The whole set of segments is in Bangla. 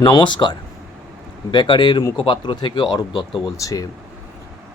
নমস্কার। বেকারের মুখপাত্র থেকে অরূপ দত্ত বলছে।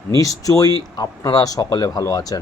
নিশ্চয়ই আপনারা সকলে ভালো আছেন।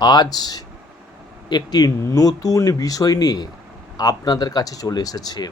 আজ একটি নতুন বিষয় নিয়ে আপনাদের কাছে চলে এসেছে।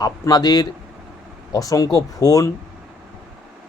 আপনাদের অসংখ্য ফোন,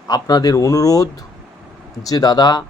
আপনাদের অনুরোধ যে, দাদা,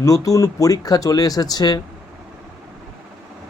নতুন পরীক্ষা চলে এসেছে।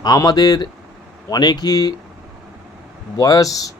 আমাদের অনেকই বয়স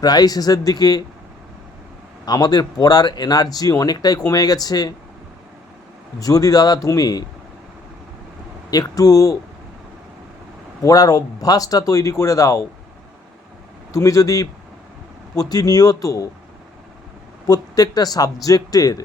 প্রায় শেষের দিকে আমাদের পড়ার এনার্জি অনেকটাই কমে গেছে। যদি দাদা তুমি একটু পড়ার অভ্যাসটা তৈরি করে দাও, তুমি যদি প্রতিনিয়ত প্রত্যেকটা সাবজেক্টের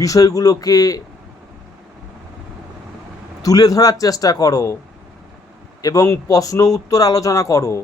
বিষয়গুলোকে তুলে ধরার চেষ্টা করো এবং প্রশ্ন উত্তর আলোচনা করো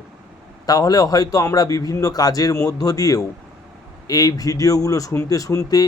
তাহলে হয়তো আমরা বিভিন্ন কাজের মধ্য দিয়েও এই ভিডিওগুলো শুনতে শুনতে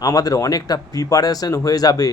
আমাদের অনেকটা প্রিপারেশন হয়ে যাবে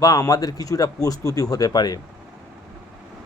বা আমাদের কিছুটা প্রস্তুতি হতে পারে।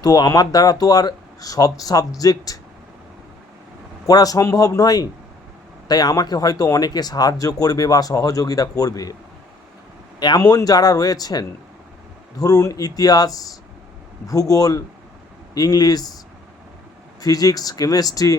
তো আমার দ্বারা তো আর সব সাবজেক্ট করা সম্ভব নয়, তাই আমাকে হয়তো অনেকে সাহায্য করবে বা সহযোগিতা করবে। এমন যারা রয়েছেন, ধরুন ইতিহাস, ভূগোল, ইংলিশ ফিজিক্স, কেমিস্ট্রি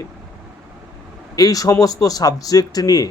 এই সমস্ত সাবজেক্ট নিয়ে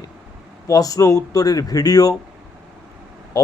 প্রশ্ন উত্তরের ভিডিও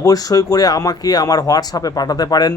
অবশ্যই করে আমাকে আমার হোয়াটসঅ্যাপে পাঠাতে পারেন।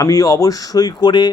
আমি অবশ্যই করে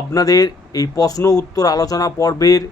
আপনাদের এই প্রশ্ন উত্তর আলোচনা পর্বের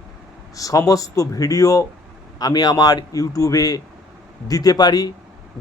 সমস্ত ভিডিও আমি আমার ইউটিউবে দিতে পারি,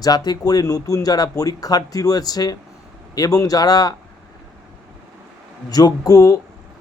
যাতে করে নতুন যারা পরীক্ষার্থী রয়েছে এবং যারা যোগ্য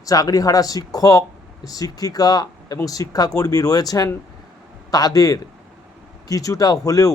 চাকরিহারা শিক্ষক, শিক্ষিকা এবং শিক্ষাকর্মী রয়েছেন। তাদের কিছুটা হলেও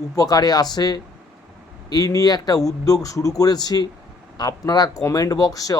উপকারে আসে। এই নিয়ে একটা উদ্যোগ শুরু করেছি। আপনারা কমেন্ট বক্সে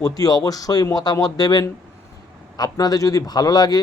অতি অবশ্যই মতামত দেবেন। আপনাদের যদি ভালো লাগে,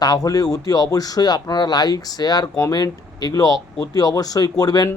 তাহলে অতি অবশ্যই আপনারা লাইক শেয়ার কমেন্ট এগুলো অতি অবশ্যই করবেন।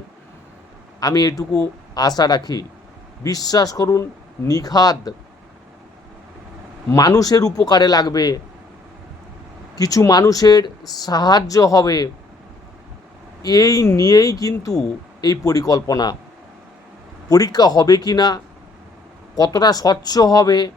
আমি এটুকু আশা রাখি। বিশ্বাস করুন, নিখাদ মানুষের উপকারে লাগবে। কিছু মানুষের সাহায্য হবে। এই নিয়েই কিন্তু এই পরিকল্পনা। পরীক্ষা হবে কি না কতটা স্বচ্ছ হবে?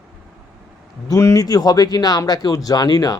দুর্নীতি হবে কি না আমরা কেউ জানি না।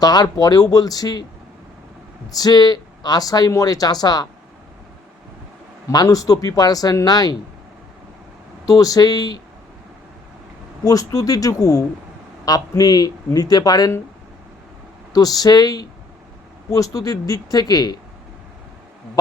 তারপরেও বলছি, যে আশাই মরে চাষা। মানুষ তো প্রিপারেশন নাই। তো সেই প্রস্তুতিটুকু আপনি নিতে পারেন। তো সেই প্রস্তুতির দিক থেকে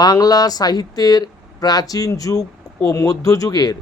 বাংলা সাহিত্যের প্রাচীন যুগ ও মধ্যযুগের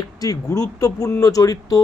একটি গুরুত্বপূর্ণ চরিত্র,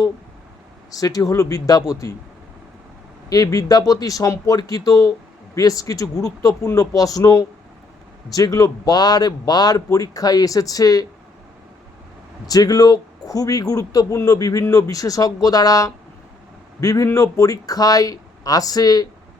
সেটি হলো বিদ্যাপতি। এই বিদ্যাপতি সম্পর্কিত বেশ কিছু গুরুত্বপূর্ণ প্রশ্ন, যেগুলো বার বার পরীক্ষায় এসেছে, যেগুলো খুবই গুরুত্বপূর্ণ বিভিন্ন বিশেষজ্ঞ দ্বারা বিভিন্ন পরীক্ষায় আসে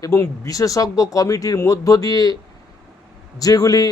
এবং বিশেষজ্ঞ কমিটির মধ্য দিয়ে যেগুলি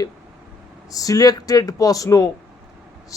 সিলেক্টেড প্রশ্ন,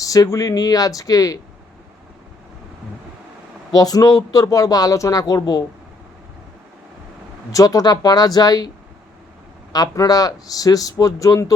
সেগুলি নিয়ে আজকে প্রশ্ন উত্তর পর্ব আলোচনা করব। যতটা পারা যায় আপনারা শেষ পর্যন্ত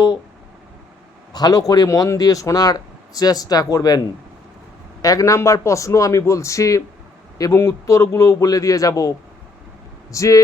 ভালো করে মন দিয়ে শোনার চেষ্টা করবেন। এক নাম্বার প্রশ্ন আমি বলছি এবং উত্তরগুলোও বলে দিয়ে যাব যে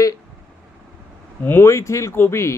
মৈথিল কবি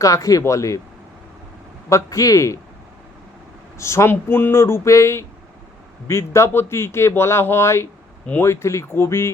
কাকে বলে বা কে? সম্পূর্ণরূপেই বিদ্যাপতিকে বলা হয় মৈথিলি কবি।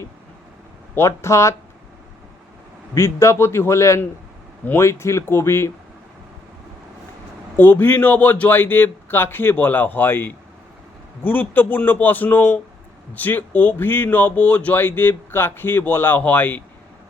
অর্থাৎ বিদ্যাপতি হলেন মৈথিল কবি। অভিনব জয়দেব কাকে বলা হয়? গুরুত্বপূর্ণ প্রশ্ন যে অভিনব জয়দেব কাকে বলা হয়?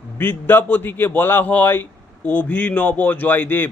বিদ্যাপতিকে বলা হয় অভিনব জয়দেব।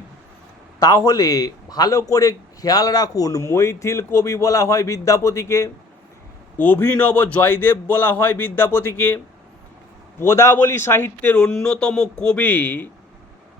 তাহলে ভালো করে খেয়াল রাখুন, মৈথিল কবি বলা হয় বিদ্যাপতিকে, অভিনব জয়দেব বলা হয় বিদ্যাপতিকে। পদাবলী সাহিত্যের অন্যতম কবি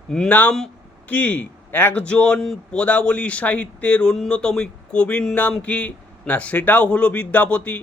নাম কি? একজন পদাবলী সাহিত্যের অন্যতম কবির নাম কি? না, সেটাও হলো বিদ্যাপতি।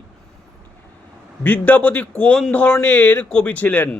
বিদ্যাপতি কোন ধরনের কবি ছিলেন?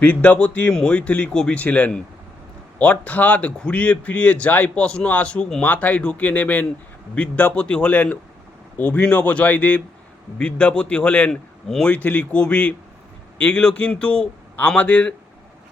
বিদ্যাপতি মৈথিলি কবি ছিলেন। অর্থাৎ ঘুরিয়ে ফিরিয়ে যাই প্রশ্ন আসুক, মাথায় ঢুকে নেবেন, বিদ্যাপতি হলেন অভিনব জয়দেব, বিদ্যাপতি হলেন মৈথিলি কবি। এগুলো কিন্তু আমাদের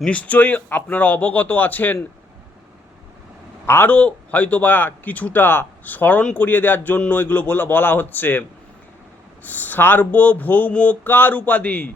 নিশ্চয়ই আপনারা অবগত আছেন। আরও হয়তোবা কিছুটা স্মরণ করিয়ে দেওয়ার জন্য এগুলো বলা বলা হচ্ছে। সার্বভৌম কার উপাধি?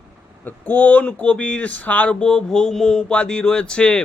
কোন কবির সার্বভৌম উপাধি রয়েছে?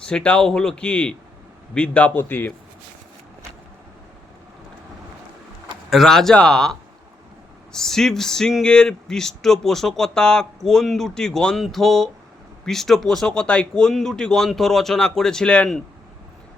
সেটাও হলো কি? বিদ্যাপতি। রাজা শিব সিংহের পৃষ্ঠপোষকতা কোন দুটি গ্রন্থ পৃষ্ঠপোষকতায় কোন দুটি গ্রন্থ রচনা করেছিলেন?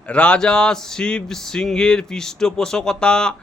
রাজা শিব সিংহের পৃষ্ঠপোষকতা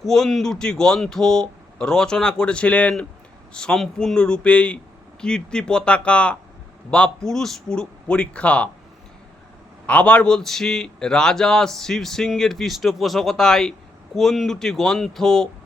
কোন দুটি গ্রন্থ রচনা করেছিলেন? সম্পূর্ণরূপেই কীর্তি পতাকা বা পুরুষ পরীক্ষা? আবার বলছি, রাজা শিব সিংহের পৃষ্ঠপোষকতায় কোন দুটি গ্রন্থ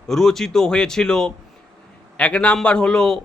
রচিত হয়েছিল? এক নাম্বার হলো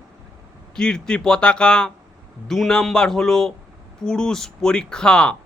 কীর্তি পতাকা, দু নাম্বার হলো পুরুষ পরীক্ষা।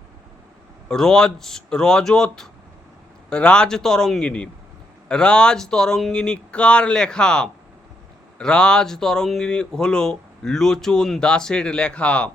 রজ, রজত রাজতরঙ্গিনী। রাজতরঙ্গিনী কার লেখা? রাজতরঙ্গিনী হলো লোচন দাসের লেখা।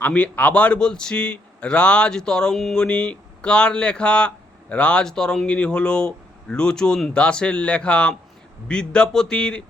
আমি আবার বলছি, রাজতরঙ্গিনী কার লেখা? রাজতরঙ্গিনী হলো লোচন দাসের লেখা। বিদ্যাপতির,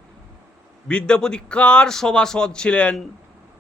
বিদ্যাপতি কার সভাসদ ছিলেন?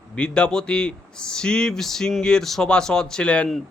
বিদ্যাপতি শিব সিংহের সভাসদ ছিলেন।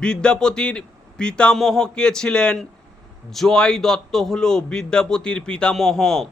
বিদ্যাপতির পিতামহ কে ছিলেন? জয় দত্ত হলো বিদ্যাপতির পিতামহ।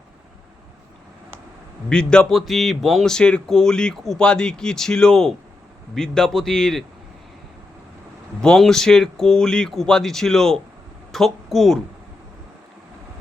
বিদ্যাপতি বংশের কৌলিক উপাধি কি ছিল? বিদ্যাপতির বংশের কৌলিক উপাধি ছিল ঠক্কুর।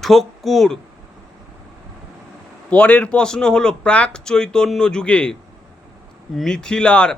ঠক্কুর। পরের প্রশ্ন হলো প্রাক চৈতন্য যুগে মিথিলার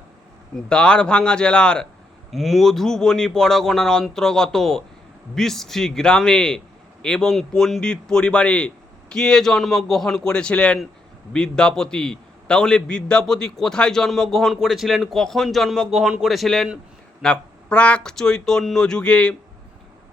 দ্বারভাঙা জেলার মধুবনী পরগনার অন্তর্গত বিস্ফি গ্রামে এবং পণ্ডিত পরিবারে কে জন্মগ্রহণ করেছিলেন বিদ্যাপতি? তাহলে বিদ্যাপতি কোথায় জন্মগ্রহণ করেছিলেন? কখন জন্মগ্রহণ করেছিলেন? না, প্রাক চৈতন্য যুগে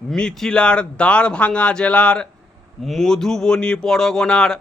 মিথিলার দ্বারভাঙা জেলার মধুবনী পরগনার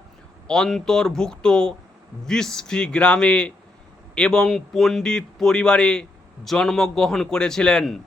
অন্তর্ভুক্ত বিস্ফি গ্রামে এবং পণ্ডিত পরিবারে জন্মগ্রহণ করেছিলেন।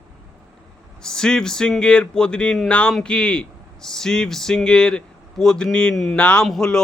শিব সিংহের পত্নীর নাম কি? শিব সিংহের পত্নীর নাম হল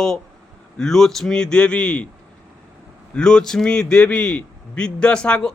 লক্ষ্মী দেবী। লক্ষ্মী দেবী বিদ্যাসাগর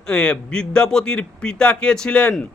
বিদ্যাপতির পিতা কে ছিলেন?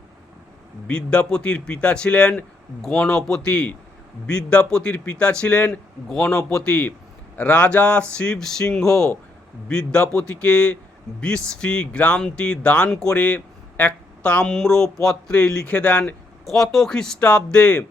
বিদ্যাপতির পিতা ছিলেন গণপতি। বিদ্যাপতির পিতা ছিলেন গণপতি। রাজা শিব সিংহ বিদ্যাপতিকে বিস্ফি গ্রামটি দান করে এক তাম্রপত্রে লিখে দেন, কত খ্রিস্টাব্দে?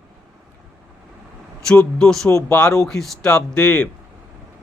চোদ্দোশো বারো খ্রিস্টাব্দে।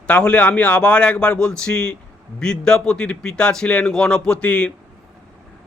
তাহলে আমি আবার একবার বলছি, বিদ্যাপতির পিতা ছিলেন গণপতি।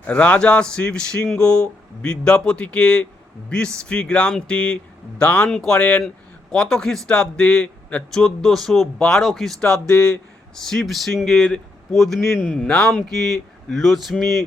রাজা শিবসিংহ বিদ্যাপতিকে বিস্ফি গ্রামটি দান করেন, কত খ্রিস্টাব্দে? চোদ্দোশো বারো খ্রিস্টাব্দে। শিবসিংহের পত্নীর নাম কি? লক্ষ্মী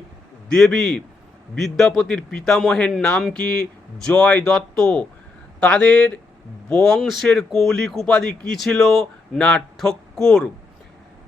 দেবী। বিদ্যাপতির পিতামহের নাম কি? জয় দত্ত। তাদের বংশের কৌলিক উপাধি কী ছিল? না ঠক্কর।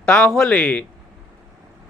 তাহলে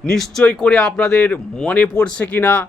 নিশ্চয় করে আপনাদের মনে পড়ছে কি না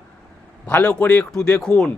ভালো করে একটু দেখুন।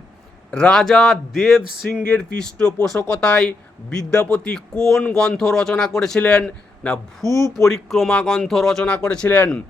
রাজা দেব সিংহের পৃষ্ঠপোষকতায় বিদ্যাপতি কোন গ্রন্থ রচনা করেছিলেন? না ভূ পরিক্রমা গ্রন্থ রচনা করেছিলেন।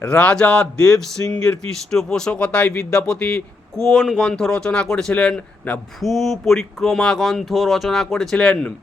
রাজা দেব সিংহের পৃষ্ঠপোষকতায় বিদ্যাপতি কোন গ্রন্থ রচনা করেছিলেন? না ভূ পরিক্রমা গ্রন্থ রচনা করেছিলেন।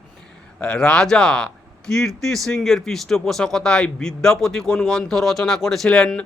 রাজা কীর্তি সিংহের পৃষ্ঠপোষকতায় বিদ্যাপতি কোন গ্রন্থ রচনা করেছিলেন?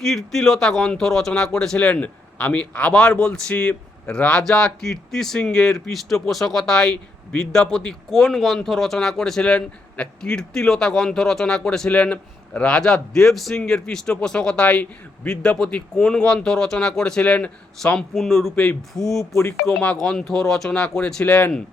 কীর্তিলতা গ্রন্থ রচনা করেছিলেন। আমি আবার বলছি, রাজা কীর্তি সিংহের পৃষ্ঠপোষকতায় বিদ্যাপতি কোন গ্রন্থ রচনা করেছিলেন? না, কীর্তিলতা গ্রন্থ রচনা করেছিলেন। রাজা দেব সিংহের পৃষ্ঠপোষকতায় বিদ্যাপতি কোন গ্রন্থ রচনা করেছিলেন? সম্পূর্ণরূপেই ভূ পরিক্রমা গ্রন্থ রচনা করেছিলেন।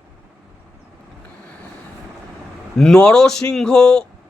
নরসিংহ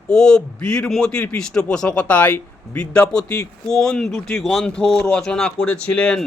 ও বীরমতির পৃষ্ঠপোষকতায় বিদ্যাপতি কোন দুটি গ্রন্থ রচনা করেছিলেন?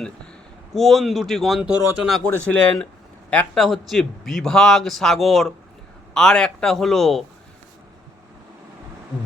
কোন দুটি গ্রন্থ রচনা করেছিলেন? একটা হচ্ছে বিভাগ সাগর, আর একটা হলো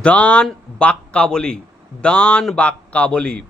দান বাক্যাবলী দান বাক্যাবলী।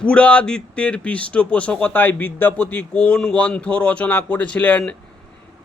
পুরাদিত্যের পৃষ্ঠপোষকতায় বিদ্যাপতি কোন গ্রন্থ রচনা করেছিলেন?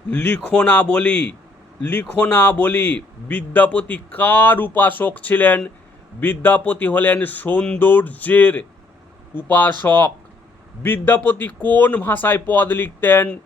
লিখনাবলী। লিখনাবলী, বিদ্যাপতি কার উপাসক ছিলেন? বিদ্যাপতি হলেন সৌন্দর্যের উপাসক। বিদ্যাপতি কোন ভাষায় পদ লিখতেন?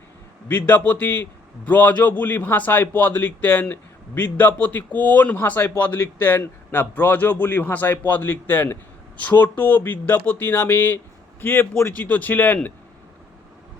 বিদ্যাপতি ব্রজবুলি ভাষায় পদ লিখতেন। বিদ্যাপতি কোন ভাষায় পদ লিখতেন? না, ব্রজবুলি ভাষায় পদ লিখতেন। ছোট বিদ্যাপতি নামে কে পরিচিত ছিলেন?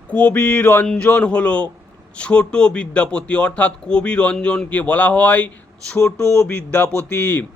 কবি রঞ্জন হলো ছোট বিদ্যাপতি। অর্থাৎ কবি রঞ্জনকে বলা হয় ছোট বিদ্যাপতি।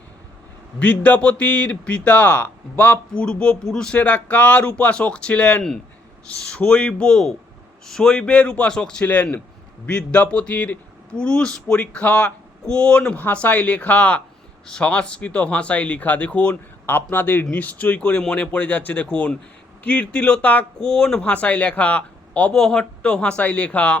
বিদ্যাপতির পিতা বা পূর্বপুরুষেরা কার উপাসক ছিলেন? শৈব। শৈবের উপাসক ছিলেন। বিদ্যাপতির পুরুষ পরীক্ষা কোন ভাষায় লেখা? সংস্কৃত ভাষায় লেখা। দেখুন, আপনাদের নিশ্চয় করে মনে পড়ে যাচ্ছে। দেখুন, কীর্তিলতা কোন ভাষায় লেখা? অবহট্ট ভাষায় লেখা।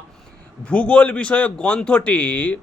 ভূগোল বিষয়ক গ্রন্থটি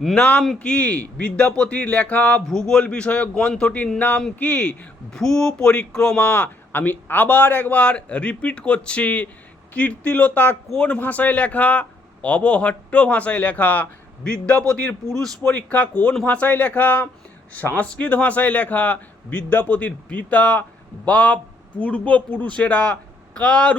নাম কি? বিদ্যাপতির লেখা ভূগোল বিষয়ক গ্রন্থটির নাম কি? ভূ পরিক্রমা আমি আবার একবার রিপিট করছি। কীর্তিলতা কোন ভাষায় লেখা? অবহট্ট ভাষায় লেখা। বিদ্যাপতির পুরুষ পরীক্ষা কোন ভাষায় লেখা? সংস্কৃত ভাষায় লেখা। বিদ্যাপতির পিতা বা পূর্বপুরুষেরা কার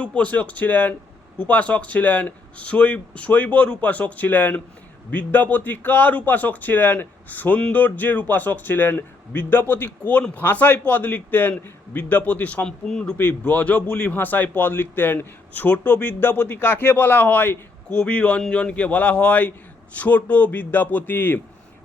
উপাসক ছিলেন? উপাসক ছিলেন, শৈব শৈবর উপাসক ছিলেন। বিদ্যাপতি কার উপাসক ছিলেন? সৌন্দর্যের উপাসক ছিলেন। বিদ্যাপতি কোন ভাষায় পদ লিখতেন? বিদ্যাপতি সম্পূর্ণরূপে ব্রজবুলি ভাষায় পদ লিখতেন। ছোট বিদ্যাপতি কাকে বলা হয়? কবি রঞ্জনকে বলা হয়। ছোট বিদ্যাপতি।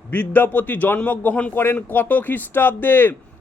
বিদ্যাপতি জন্মগ্রহণ করেন কত খ্রিস্টাব্দে?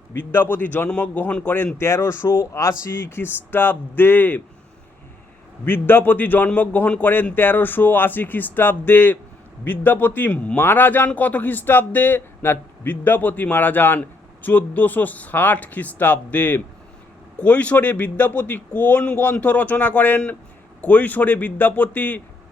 বিদ্যাপতি জন্মগ্রহণ করেন তেরোশো আশি খ্রিস্টাব্দে। বিদ্যাপতি জন্মগ্রহণ করেন তেরোশো আশি খ্রিস্টাব্দে। বিদ্যাপতি মারা যান কত খ্রিস্টাব্দে? না, বিদ্যাপতি মারা যান চোদ্দোশো ষাট খ্রিস্টাব্দে। কৈশোরে বিদ্যাপতি কোন গ্রন্থ রচনা করেন? কৈশোরে বিদ্যাপতি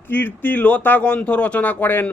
কীর্তিলতা গ্রন্থ রচনা করেন।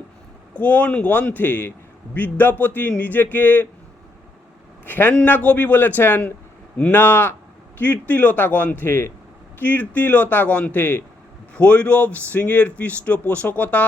কোন গ্রন্থে বিদ্যাপতি নিজেকে খেন্না কবি বলেছেন? না, কীর্তিলতা গ্রন্থে। কীর্তিলতা গ্রন্থে ভৈরব সিংয়ের পৃষ্ঠপোষকতা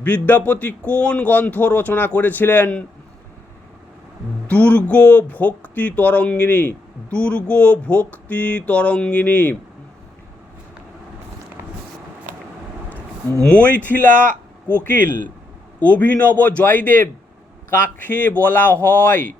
বিদ্যাপতি কোন গ্রন্থ রচনা করেছিলেন? দুর্গ ভক্তি তরঙ্গিনী, দুর্গ ভক্তি তরঙ্গিনী। মৈথিলা কোকিল, অভিনব জয়দেব, কাকে বলা হয়?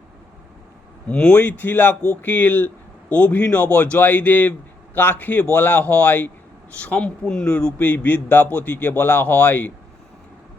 মৈথিলা কোকিল, অভিনব জয়দেব, কাকে বলা হয়? সম্পূর্ণরূপেই বিদ্যাপতিকে বলা হয়।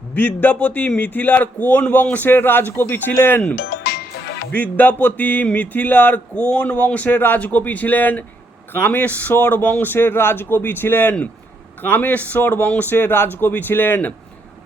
বিদ্যাপতি মিথিলার কোন বংশের রাজকবি ছিলেন? বিদ্যাপতি মিথিলার কোন বংশের রাজকবি ছিলেন? কামেশ্বর বংশের রাজকবি ছিলেন। কামেশ্বর বংশের রাজকবি ছিলেন।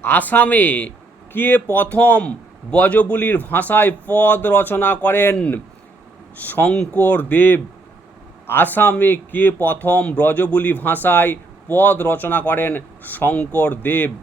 আসামে কে প্রথম বজবুলির ভাষায় পদ রচনা করেন? শঙ্করদেব আসামে কে প্রথম ব্রজবুলি ভাষায় পদ রচনা করেন? শঙ্করদেব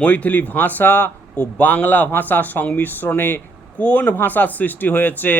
মৈথিলি ভাষা ও বাংলা ভাষার সংমিশ্রণে কোন ভাষার সৃষ্টি হয়েছে?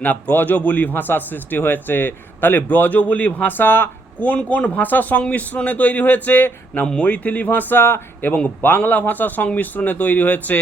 না ব্রজবুলি ভাষার সৃষ্টি হয়েছে? তাহলে ব্রজবুলি ভাষা কোন কোন ভাষার সংমিশ্রণে তৈরি হয়েছে? না মৈথিলি ভাষা এবং বাংলা ভাষার সংমিশ্রণে তৈরি হয়েছে?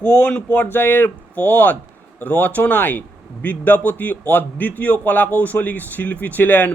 কোন পর্যায়ের পদ, রচনায় বিদ্যাপতি অদ্বিতীয় কলাকৌশলী শিল্পী ছিলেন?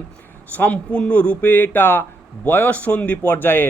সম্পূর্ণরূপে এটা বয়ঃসন্ধি পর্যায়ে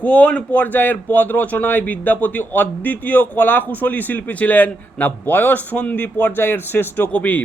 কোন পর্যায়ের পদ রচনায় বিদ্যাপতি অদ্বিতীয় কলাকুশলী শিল্পী ছিলেন না বয়ঃসন্ধি পর্যায়ের শ্রেষ্ঠ কবি?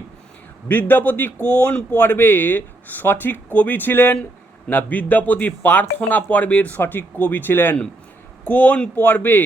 বিদ্যাপতি কোন পর্বে সঠিক কবি ছিলেন না বিদ্যাপতি প্রার্থনা পর্বের সঠিক কবি ছিলেন? কোন পর্বে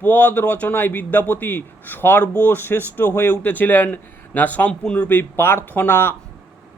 পদ রচনায় বিদ্যাপতি সর্বশ্রেষ্ঠ হয়ে উঠেছিলেন না সম্পূর্ণরূপে প্রার্থনা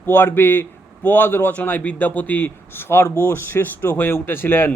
পর্বে পদ রচনায় বিদ্যাপতি সর্বশ্রেষ্ঠ হয়ে উঠেছিলেন?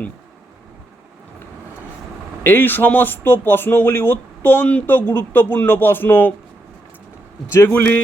এই সমস্ত প্রশ্নগুলি অত্যন্ত গুরুত্বপূর্ণ প্রশ্ন, যেগুলি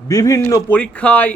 বিভিন্ন পরীক্ষায়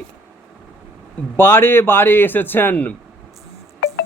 বারে বারে এসেছেন।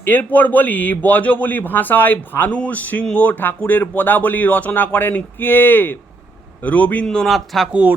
এরপর বলি, বজবলি ভাষায় ভানু সিংহ ঠাকুরের পদাবলী রচনা করেন কে? রবীন্দ্রনাথ ঠাকুর।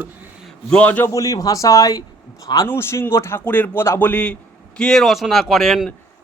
ব্রজবলি ভাষায় ভানু সিংহ ঠাকুরের পদাবলী কে রচনা করেন?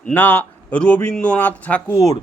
না, রবীন্দ্রনাথ ঠাকুর।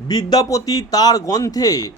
বিদ্যাপতি তার গ্রন্থে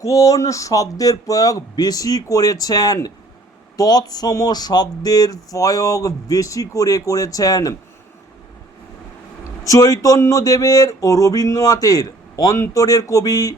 কোন শব্দের প্রয়োগ বেশি করেছেন? তৎসম শব্দের প্রয়োগ বেশি করে করেছেন চৈতন্যদেবের ও রবীন্দ্রনাথের। অন্তরের কবি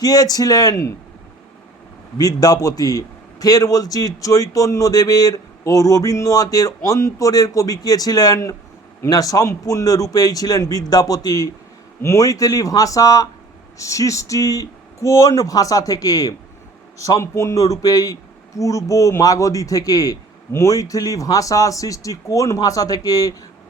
কে ছিলেন? বিদ্যাপতি। ফের বলছি, চৈতন্যদেবের ও রবীন্দ্রনাথের অন্তরের কবি কে ছিলেন? না, সম্পূর্ণরূপেই ছিলেন বিদ্যাপতি। মৈথিলি ভাষা সৃষ্টি কোন ভাষা থেকে? সম্পূর্ণরূপেই পূর্ব মাগধী থেকে। মৈথিলি ভাষা সৃষ্টি কোন ভাষা থেকে?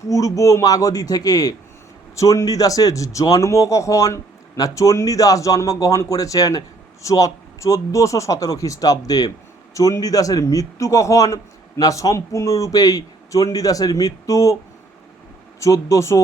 পূর্ব মাগধী থেকে। চণ্ডীদাসের জন্ম কখন? না, চণ্ডীদাস জন্মগ্রহণ করেছেন চোদ্দোশো সতেরো খ্রিস্টাব্দে। চণ্ডীদাসের মৃত্যু কখন? না, সম্পূর্ণরূপেই চণ্ডীদাসের মৃত্যু চোদ্দোশো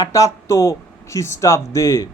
আটাত্তর খ্রিস্টাব্দে।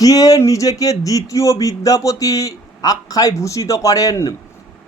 কে নিজেকে দ্বিতীয় বিদ্যাপতি আখ্যায় ভূষিত করেন?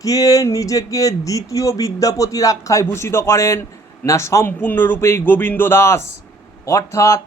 কে নিজেকে দ্বিতীয় বিদ্যাপতির আখ্যায় ভূষিত করেন? না, সম্পূর্ণরূপেই গোবিন্দ দাস? অর্থাৎ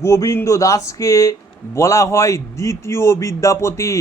গোবিন্দ দাসকে বলা হয় দ্বিতীয় বিদ্যাপতি।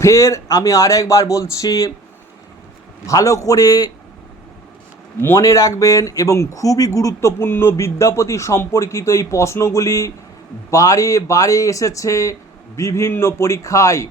ফের আমি আরেকবার বলছি, ভালো করে মনে রাখবেন এবং খুবই গুরুত্বপূর্ণ বিদ্যাপতি সম্পর্কিত এই প্রশ্নগুলি বারে বারে এসেছে বিভিন্ন পরীক্ষায়।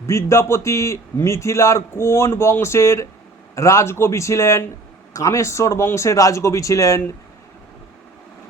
বিদ্যাপতি মিথিলার কোন বংশের রাজকবি ছিলেন? কামেশ্বর বংশের রাজকবি ছিলেন।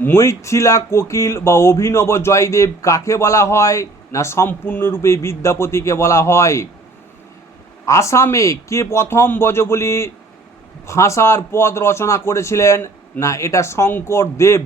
মৈথিলা, কোকিল বা অভিনব জয়দেব কাকে বলা হয় না সম্পূর্ণরূপে বিদ্যাপতিকে বলা হয়? আসামে কে প্রথম বজবলি ভাষার পদ রচনা করেছিলেন না এটা শঙ্কর দেব?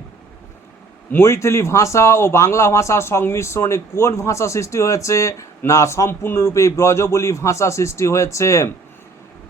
মৈথিলি ভাষা ও বাংলা ভাষার সংমিশ্রণে কোন ভাষা সৃষ্টি হয়েছে না সম্পূর্ণরূপে ব্রজবলি ভাষা সৃষ্টি হয়েছে?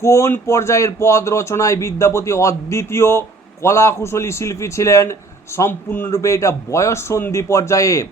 কোন পর্যায়ের পদ রচনায় বিদ্যাপতি অদ্বিতীয় কলা কুশলী শিল্পী ছিলেন? সম্পূর্ণরূপে এটা বয়ঃসন্ধি পর্যায়ে।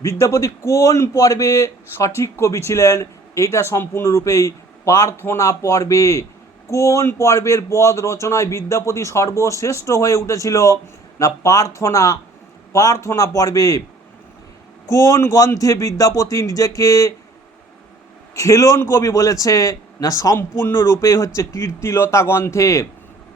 বিদ্যাপতি কোন পর্বে সঠিক কবি ছিলেন? এটা সম্পূর্ণরূপেই প্রার্থনা পর্বে। কোন পর্বের পদ রচনায় বিদ্যাপতি সর্বশ্রেষ্ঠ হয়ে উঠেছিল? না, প্রার্থনা। প্রার্থনা পর্বে। কোন গ্রন্থে বিদ্যাপতি নিজেকে খেলন কবি বলেছে? না সম্পূর্ণরূপে হচ্ছে কীর্তিলতা গ্রন্থে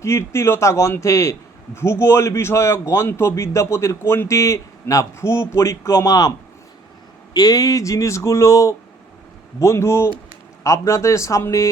কীর্তিলতা গ্রন্থে ভূগোল বিষয়ক গ্রন্থ বিদ্যাপতির কোনটি? না ভূ পরিক্রমা এই জিনিসগুলো বন্ধু আপনাদের সামনে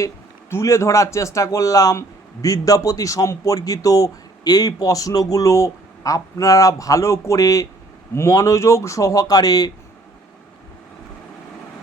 তুলে ধরার চেষ্টা করলাম। বিদ্যাপতি সম্পর্কিত এই প্রশ্নগুলো আপনারা ভালো করে মনোযোগ সহকারে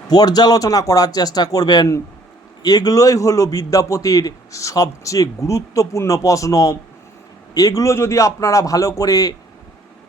পর্যালোচনা করার চেষ্টা করবেন। এগুলোই হলো বিদ্যাপতির সবচেয়ে গুরুত্বপূর্ণ প্রশ্ন। এগুলো যদি আপনারা ভালো করে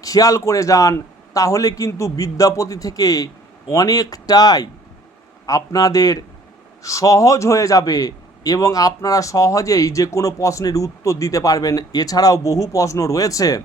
খেয়াল করে যান, তাহলে কিন্তু বিদ্যাপতি থেকে অনেকটাই আপনাদের সহজ হয়ে যাবে এবং আপনারা সহজেই যে কোনো প্রশ্নের উত্তর দিতে পারবেন। এছাড়াও বহু প্রশ্ন রয়েছে।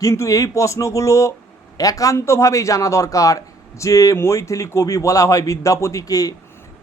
কিন্তু এই প্রশ্নগুলো একান্তভাবেই জানা দরকার যে মৈথিলি কবি বলা হয় বিদ্যাপতিকে।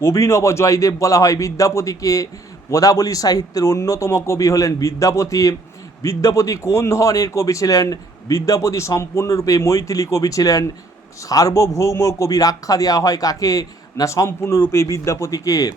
অভিনব জয়দেব বলা হয় বিদ্যাপতিকে। পদাবলী সাহিত্যের অন্যতম কবি হলেন বিদ্যাপতি। বিদ্যাপতি কোন ধরনের কবি ছিলেন? বিদ্যাপতি সম্পূর্ণরূপে মৈথিলি কবি ছিলেন। সার্বভৌম কবির আখ্যা দেওয়া হয় কাকে? না সম্পূর্ণরূপে বিদ্যাপতিকে?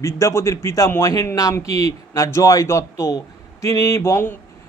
বিদ্যাপতির পিতা মহের নাম কি? না জয় দত্ত? তিনি বং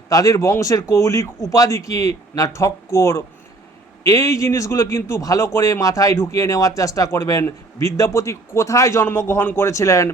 তাদের বংশের কৌলিক উপাধি কি? না ঠক্কর? এই জিনিসগুলো কিন্তু ভালো করে মাথায় ঢুকিয়ে নেওয়ার চেষ্টা করবেন। বিদ্যাপতি কোথায় জন্মগ্রহণ করেছিলেন?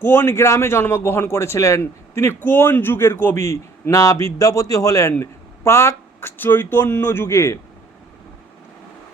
কোন গ্রামে জন্মগ্রহণ করেছিলেন? তিনি কোন যুগের কবি? না, বিদ্যাপতি হলেন প্রাক চৈতন্য যুগে।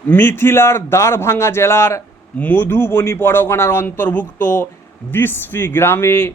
মিথিলার দ্বারভাঙা জেলার মধুবনী পরগনার অন্তর্ভুক্ত বিসফি গ্রামে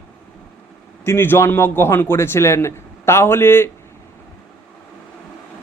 তিনি জন্মগ্রহণ করেছিলেন। তাহলে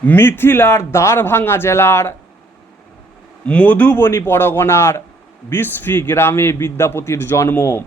মিথিলার দ্বারভাঙা জেলার মধুবনী পরগনার বিসফি গ্রামে বিদ্যাপতির জন্ম।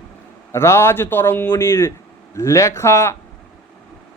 রাজতরঙ্গিনীর লেখা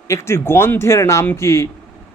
একটি গ্রন্থের নাম কি?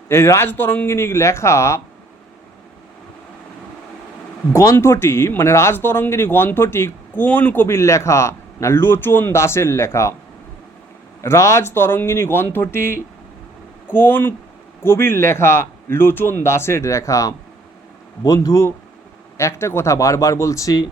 এই রাজতরঙ্গিনী লেখা গ্রন্থটি মানে রাজতরঙ্গিনী গ্রন্থটি কোন কবির লেখা? না, লোচন দাসের লেখা। রাজতরঙ্গিনী গ্রন্থটি কোন কবির লেখা? লোচন দাসের লেখা বন্ধু, একটা কথা বারবার বলছি,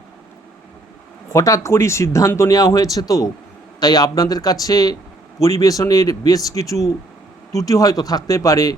হঠাৎ করেই সিদ্ধান্ত নেওয়া হয়েছে তো, তাই আপনাদের কাছে পরিবেশনের বেশ কিছু ত্রুটি হয়তো থাকতে পারে।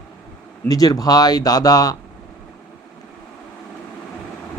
নিজের ভাই, দাদা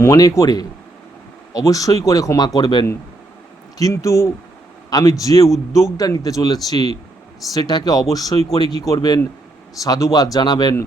মনে করে, অবশ্যই করে ক্ষমা করবেন। কিন্তু আমি যে উদ্যোগটা নিতে চলেছি, সেটাকে অবশ্যই করে কি করবেন, সাধুবাদ জানাবেন।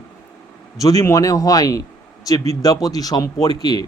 যদি মনে হয় যে বিদ্যাপতি সম্পর্কে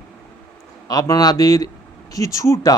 আপনাদের কিছুটা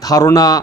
ধারণা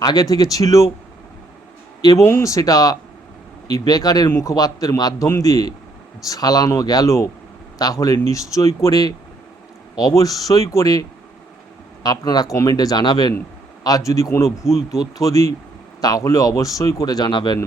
আগে থেকে ছিল এবং সেটা এই বেকারের মুখপাত্রের মাধ্যম দিয়ে ছালানো গেল, তাহলে নিশ্চয় করে, অবশ্যই করে আপনারা কমেন্টে জানাবেন। আর যদি কোনো ভুল তথ্য দিই, তাহলে অবশ্যই করে জানাবেন।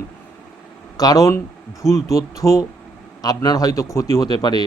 কারণ ভুল তথ্য আপনার হয়তো ক্ষতি হতে পারে।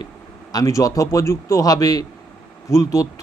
আমি যথোপযুক্তভাবে ভুল তথ্য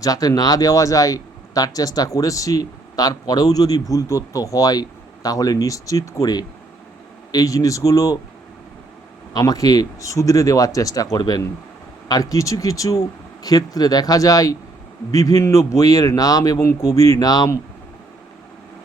যাতে না দেওয়া যায়, তার চেষ্টা করেছি। তারপরেও যদি ভুল তথ্য হয়, তাহলে নিশ্চিত করে এই জিনিসগুলো আমাকে শুধরে দেওয়ার চেষ্টা করবেন। আর কিছু কিছু ক্ষেত্রে দেখা যায়, বিভিন্ন বইয়ের নাম এবং কবির নাম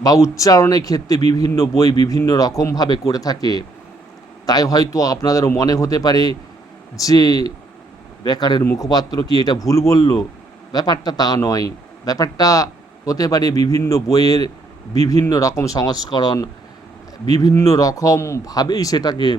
বা উচ্চারণের ক্ষেত্রে বিভিন্ন বই বিভিন্ন রকমভাবে করে থাকে। তাই হয়তো আপনাদেরও মনে হতে পারে যে বেকারের মুখপাত্র কি এটা ভুল বলল? ব্যাপারটা তা নয়। ব্যাপারটা হতে পারে বিভিন্ন বইয়ের বিভিন্ন রকম সংস্করণ, বিভিন্ন রকমভাবেই সেটাকে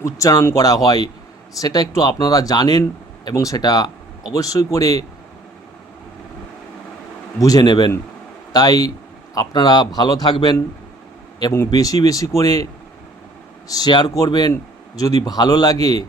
উচ্চারণ করা হয়। সেটা একটু আপনারা জানেন এবং সেটা অবশ্যই করে বুঝে নেবেন। তাই আপনারা ভালো থাকবেন এবং বেশি বেশি করে শেয়ার করবেন। যদি ভালো লাগে,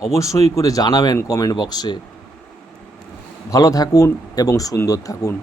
অবশ্যই করে জানাবেন কমেন্ট বক্সে ভালো থাকুন এবং সুন্দর থাকুন।